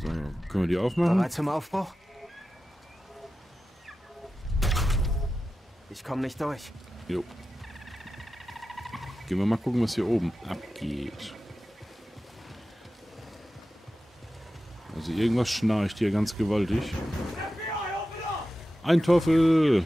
So, können wir die aufmachen? Bereit zum Aufbruch? Ich komme nicht durch. Jo. Gehen wir mal gucken, was hier oben abgeht. Also irgendwas schnarcht hier ganz gewaltig. Ein Teufel!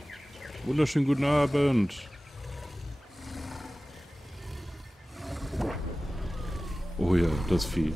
Wunderschönen guten Abend. Oh ja, das Vieh.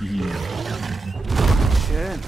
Hier. Schön.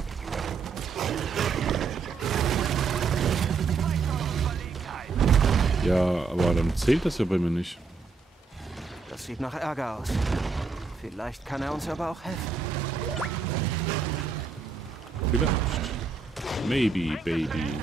Ja, aber dann zählt das ja bei mir nicht. Das sieht nach Ärger aus. Vielleicht kann er uns aber auch helfen. Vielleicht. Maybe, baby.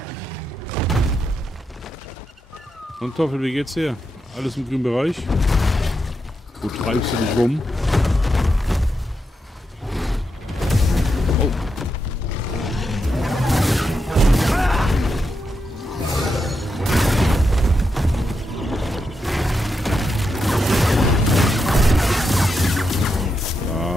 Und Toffel, wie geht's dir? Alles im grünen Bereich? Wo treibst du dich rum?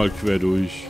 Einmal quer durch.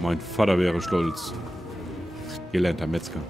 Mein Vater wäre stolz. Gelernter Metzger.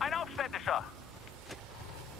Ein Aufständischer!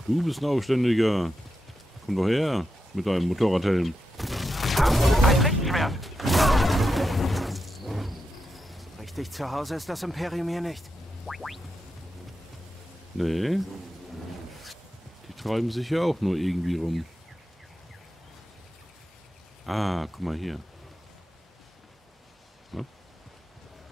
Du bist ein Aufständiger. Komm doch her mit deinem Motorradhelm. Ein Lichtschwert! Richtig zu Hause ist das Imperium hier nicht. Nee. Treiben sich ja auch nur irgendwie rum. Ah, guck mal hier.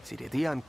Sieh dir die an.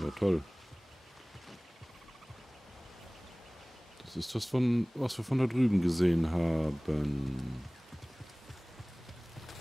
Ja, toll. Das ist das von, was wir von da drüben gesehen haben.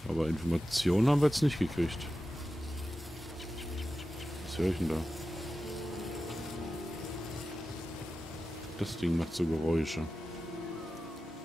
Aber Informationen haben wir jetzt nicht gekriegt. Was höre ich denn da? Das Ding macht so Geräusche.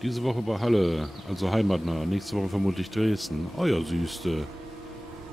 Diese Woche bei Halle, also heimatnah. Nächste Woche vermutlich Dresden. Oh ja, süßte.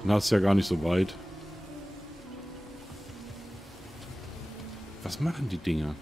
Hast du ja gar nicht so weit. Was machen die Dinger?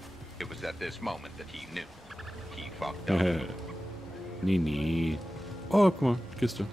Äh, nee, nee. Oh, guck mal, Kiste.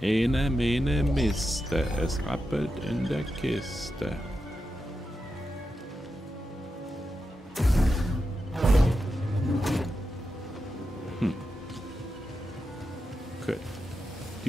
Ene, mene, miste, es rappelt in der Kiste.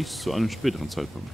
Dies zu einem späteren Zeitpunkt.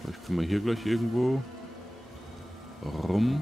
Vielleicht können wir hier gleich irgendwo rum.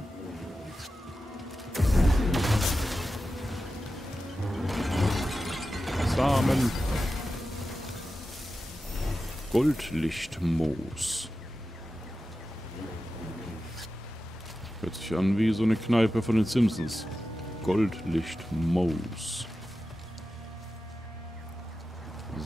Samen. Goldlichtmoos. Hört sich an wie so eine Kneipe von den Simpsons. Goldlichtmoos.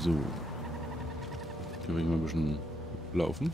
So. Können wir hier mal ein bisschen laufen?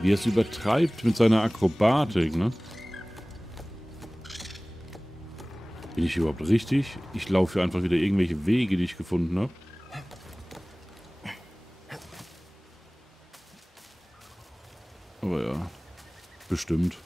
Wie er es übertreibt mit seiner Akrobatik, ne? Bin ich überhaupt richtig? Ich laufe einfach wieder irgendwelche Wege, die ich gefunden habe. Aber ja, bestimmt.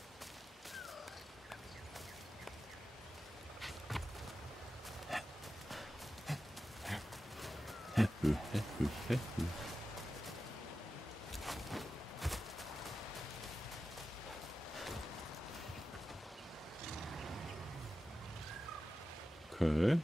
Okay.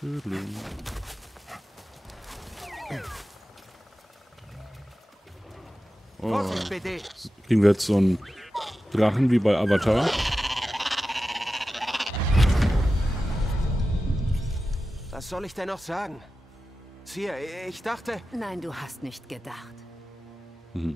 Tüdelü. BD! kriegen wir jetzt so einen Drachen wie bei Avatar? Was soll ich denn noch sagen? Sir, ich dachte... Nein, du hast nicht gedacht.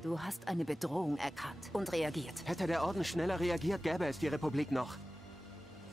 Du hast eine Bedrohung erkannt und reagiert. Hätte der Orden schneller reagiert, gäbe es die Republik noch.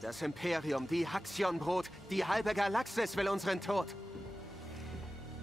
Das Imperium, die Haxion-Brot, die halbe Galaxis will unseren Tod.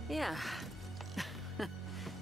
Ja.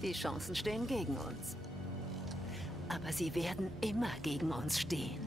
Die Chancen stehen gegen uns. Aber sie werden immer gegen uns stehen.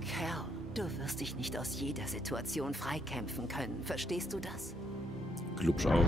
Cal, du wirst dich nicht aus jeder Situation freikämpfen können. Verstehst du das? Glubschauge.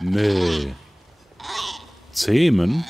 Nee. Zähmen?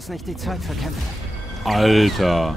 Ist nicht die Zeit für Kämpfe. Alter.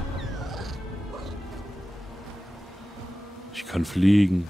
Ich kann fliegen.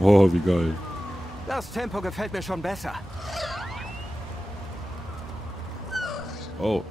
Oh, wie geil. Das Tempo gefällt mir schon besser. Oh.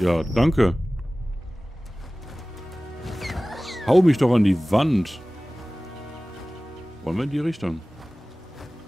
Ja, danke. Hau mich doch an die Wand. Wollen wir in die Richtung?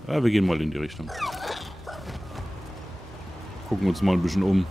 Ja, wir gehen mal in die Richtung. Gucken uns mal ein bisschen um.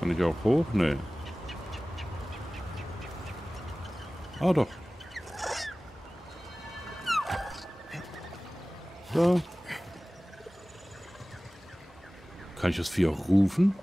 Kann ich auch hoch? Nee. Ah, doch. Da. Kann ich das Vieh auch rufen?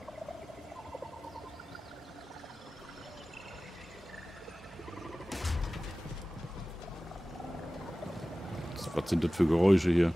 Was sind das für Geräusche hier?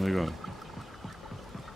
Na egal.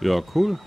Ja, cool.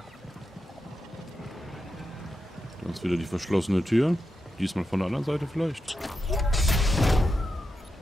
Da ist wieder die verschlossene Tür. Diesmal von der anderen Seite vielleicht.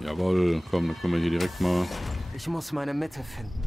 Jawohl, komm, dann können wir hier direkt mal... Ich muss meine Mitte finden.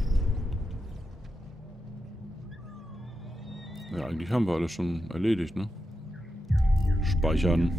Ja, eigentlich haben wir alles schon erledigt, ne? Speichern.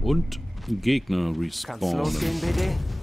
Und Gegner Kann's respawnen. losgehen, BD?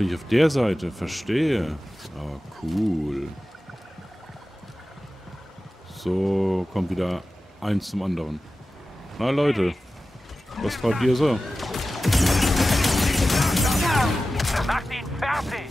Bin ich auf der Seite. Verstehe. Ah, cool. So, kommt wieder eins zum anderen. Na Leute, was treibt ihr so? Macht ihn fertig.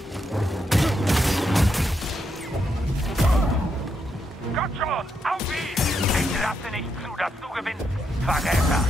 Gott schon, auf ihn. Ich lasse nicht zu, dass du gewinnst, Verräter.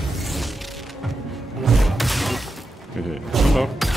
Hehe. Komm doch.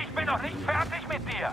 Ich bin noch nicht fertig mit dir.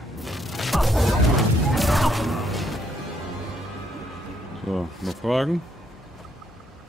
So, noch Fragen?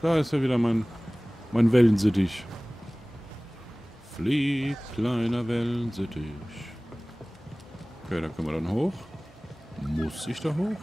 Da ist ja wieder mein, mein Wellensittich. Flieg, kleiner Wellensittich. Okay, da können wir dann hoch. Muss ich da hoch?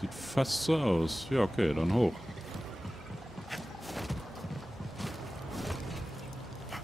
Sieht fast so aus. Ja, okay, dann hoch.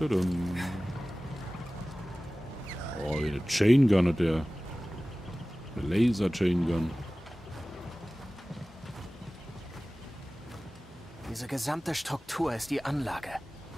Oh, eine Chain Gun hat der. Eine Laser Chain Gun. Diese gesamte Struktur ist die Anlage.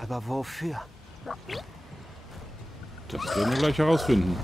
Aber wofür? Das werden wir gleich herausfinden.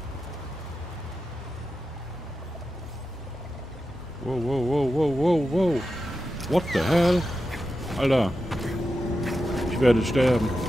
Wow, wow, wow, wow, wow, wow. What the hell? Alter. Ich werde sterben.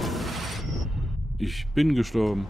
Ich bin gestorben.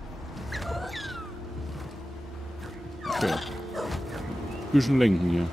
Okay. Bisschen lenken hier.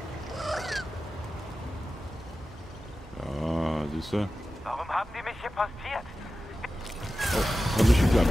Ja, siehst du? Warum haben die mich hier postiert? Hat nicht geklappt.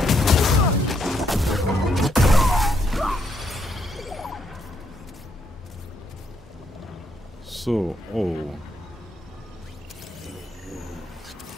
So, oh.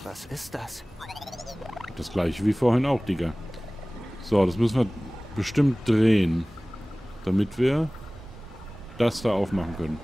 Was ist das? Das gleiche wie vorhin auch, Digga. So, das müssen wir bestimmt drehen. Damit wir das da aufmachen können.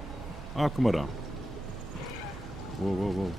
Ah, guck mal da. Wow, wow, wow.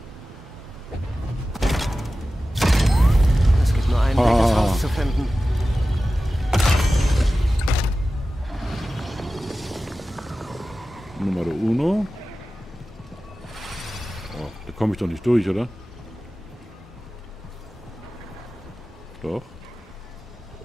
Es gibt nur einen Weg, es Ah. rauszufinden. Nummer uno. Oh, da komme ich doch nicht durch, oder? Doch.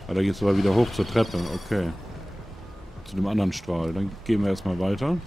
Ah, da geht's aber wieder hoch zur Treppe. Okay. Zu dem anderen Strahl. Dann gehen wir erstmal weiter.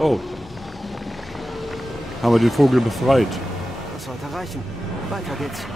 Oh. Haben wir den Vogel befreit. Das sollte reichen. Weiter geht's.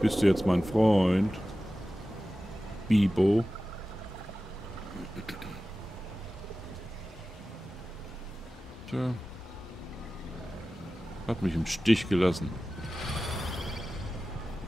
Bist du jetzt mein Freund? Bibo. Tja. Hat mich im Stich gelassen.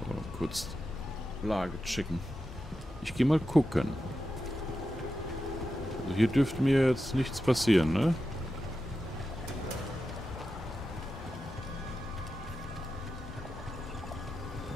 Oh, kurz Lage checken. Ich gehe mal gucken. Also hier dürfte mir jetzt nichts passieren, ne?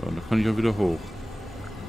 Ja, da kann ich auch wieder hoch.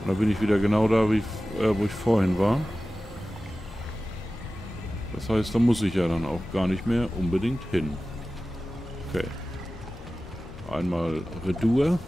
Da bin ich wieder genau da, wie äh, wo ich vorhin war. Das heißt, da muss ich ja dann auch gar nicht mehr unbedingt hin. Okay. Einmal Redur.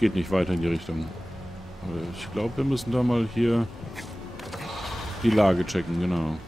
Geht nicht weiter in die Richtung. Ich glaube, wir müssen da mal hier die Lage checken, genau.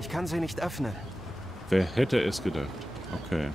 Ich kann sie nicht öffnen. Wer hätte es gedacht? Okay.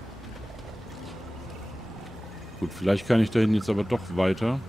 Gut, vielleicht kann ich dahin jetzt aber doch weiter.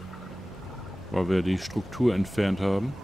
Weil wir die Struktur entfernt haben.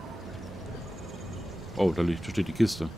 Oh, da, liegt, da steht die Kiste.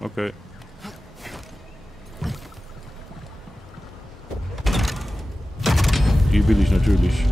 Okay. Ich natürlich.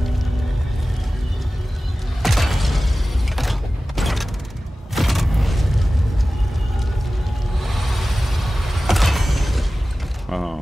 Ah.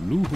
Luhut.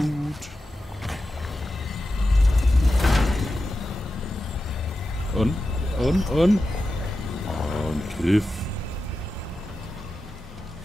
Und, und, und. Ein Griff.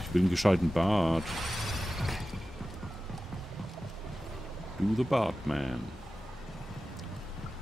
Ich will einen gescheiten Bart. Do the Bartman.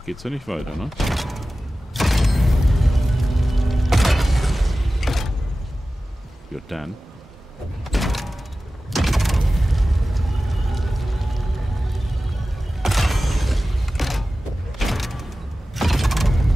Geht's ja nicht weiter, ne? Ja, dann.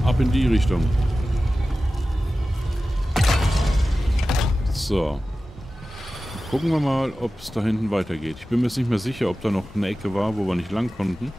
Ab in die Richtung. So. Gucken wir mal, ob es da hinten weitergeht. Ich bin mir jetzt nicht mehr sicher, ob da noch eine Ecke war, wo wir nicht lang konnten.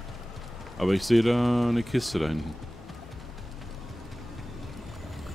Aber ich sehe da eine Kiste da hinten.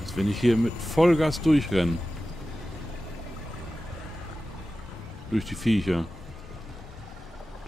Als wenn ich hier mit Vollgas durchrenne. Durch die Viecher.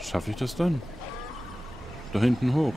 Schaffe ich das dann? Da hinten hoch.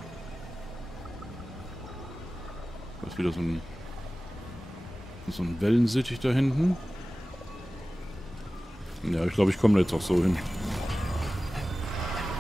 Da ist wieder so ein... So ein Wellensittich da hinten. Ja, ich glaube, ich komme jetzt auch so hin.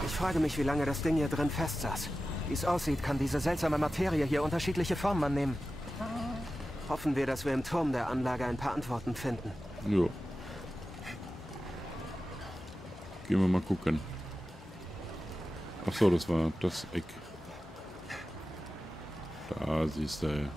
Ich frage mich, wie lange das Ding hier drin festsaß. Wie es aussieht, kann diese seltsame Materie hier unterschiedliche Formen annehmen. Hoffen wir, dass wir im Turm der Anlage ein paar Antworten finden. Jo. Gehen wir mal gucken. Ach so, das war das Eck. Da siehst du.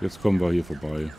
Jetzt kommen wir hier vorbei.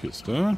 Kiste.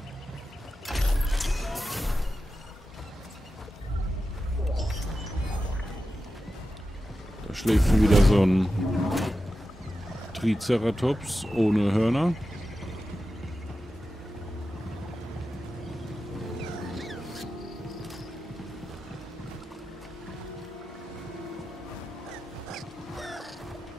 Schon wieder so ein Triceratops ohne Hörner.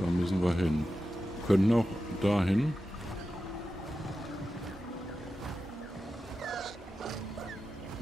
Da müssen wir hin. Können auch dahin.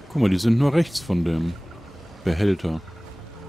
Guck mal, die sind nur rechts von dem Behälter.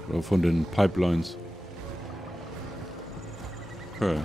Oder von den Pipelines. Okay.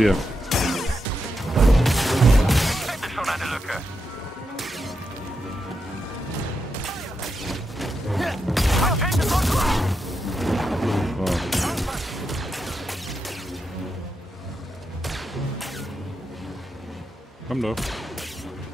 Dir. Komm doch.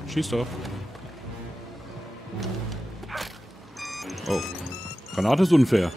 Schieß doch. Oh. Granate ist unfair.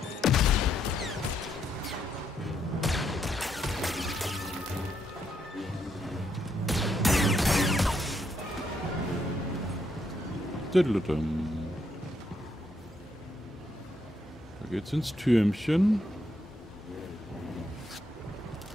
Da geht's ins Türmchen.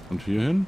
Und hierhin?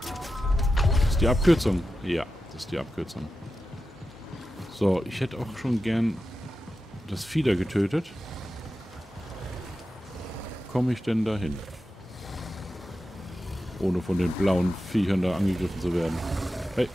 Das ist die Abkürzung. Ja, das ist die Abkürzung. So, ich hätte auch schon gern das Fieder getötet. Komme ich denn dahin? Ohne von den blauen Viechern da angegriffen zu werden. Hey.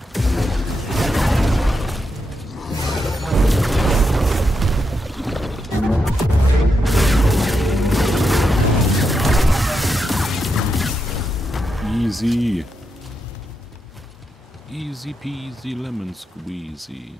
Easy peasy lemon squeezy.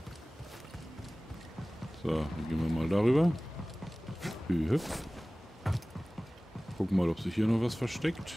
So, dann gehen wir mal darüber. Hüpf. Gucken mal, ob sich hier noch was versteckt.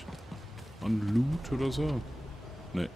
An Loot oder so. Ne.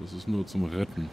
Das ist nur zum Retten.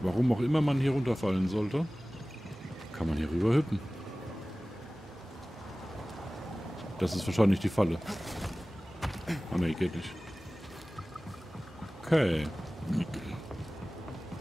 Warum auch immer man hier runterfallen sollte, kann man hier rüber hüppen. Das ist wahrscheinlich die Falle. Ah ne, geht nicht. Okay.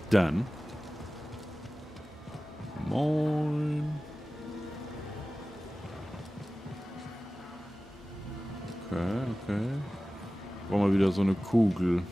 Dann. Moin. Okay, okay. Brauchen wir wieder so eine Kugel.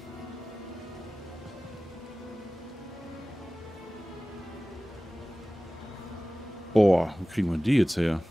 Oh, wo kriegen wir die jetzt her?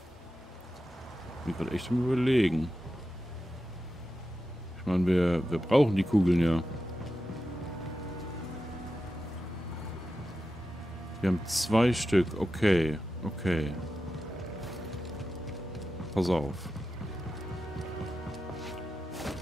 Ich bin gerade echt am überlegen. Meine, wir, wir brauchen die Kugeln ja. Wir haben zwei Stück. Okay, okay. Pass auf.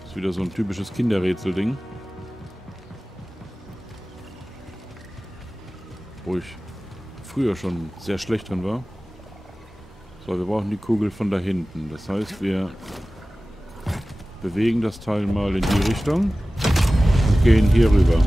Das ist wieder so ein typisches Kinderrätsel-Ding. Wo ich früher schon sehr schlecht drin war. So, wir brauchen die Kugel von da hinten. Das heißt, wir bewegen das Teil mal in die Richtung und gehen hier rüber.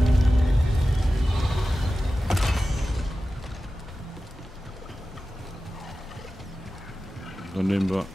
Dann nehmen wir...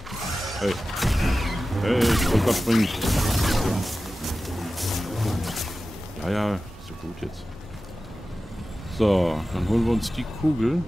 Hey. Hey, ich wollte gerade springen. Ja, ja, so gut jetzt. So, dann holen wir uns die Kugel.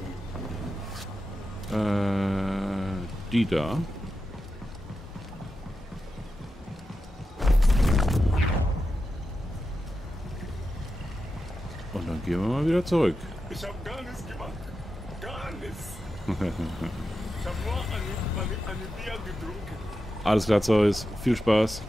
Äh, die da. Gehen wir mal wieder zurück. Ich habe gar nichts gemacht. Gar nichts. ich habe nur eine, eine, eine Bier getrunken. Alles klar, Zeus. Viel Spaß.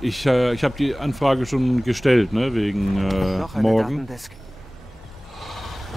Ich, äh, ich habe die Anfrage schon gestellt, ne? Wegen äh, morgen.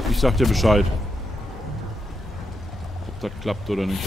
Ich sag dir Bescheid. Ob das klappt oder nicht.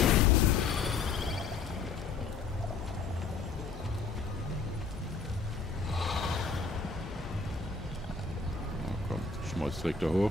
Komm, schmeiß direkt da hoch.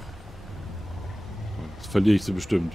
Jetzt verliere ich sie bestimmt.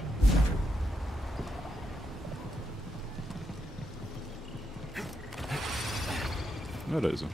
Na, da ist er.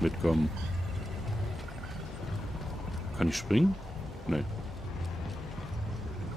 Mitkommen. Kann ich springen? Nee.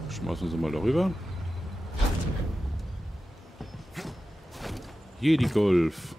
Schmeißen wir sie mal darüber. Jedi Golf.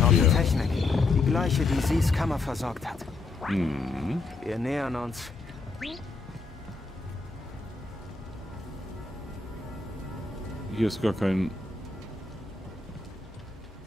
Laute Gewehr. Technik. Die gleiche, die Sie's Kammer versorgt hat. Mhm. Wir nähern uns. Hier ist gar kein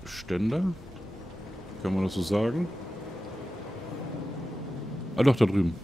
Ständer. Kann man das so sagen? Ah doch, da drüben.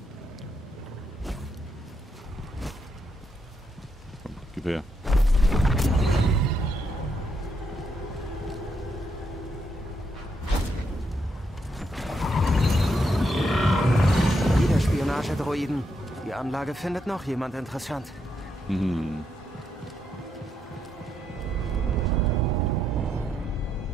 Anlage findet noch jemand interessant. Hm.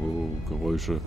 Oh, Geräusche.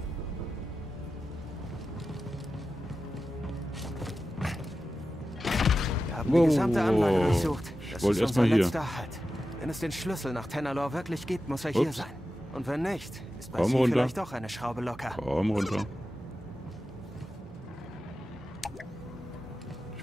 Wir haben die gesamte Anlage Wow. durchsucht. Ich Das wollte ist unser mal hier. letzter Halt. Wenn es den Schlüssel nach Tenalor wirklich gibt, muss er hier Ups. sein. Und wenn nicht, ist bei Komm Sie runter. vielleicht doch eine Schraube locker. Komm runter.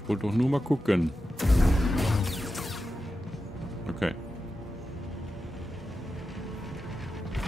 Wollte doch nur mal gucken. Okay.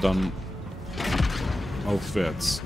Dann aufwärts.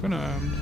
Guten Abend.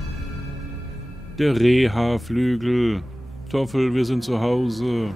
Der Reha-Flügel. Toffel, wir sind zu Hause.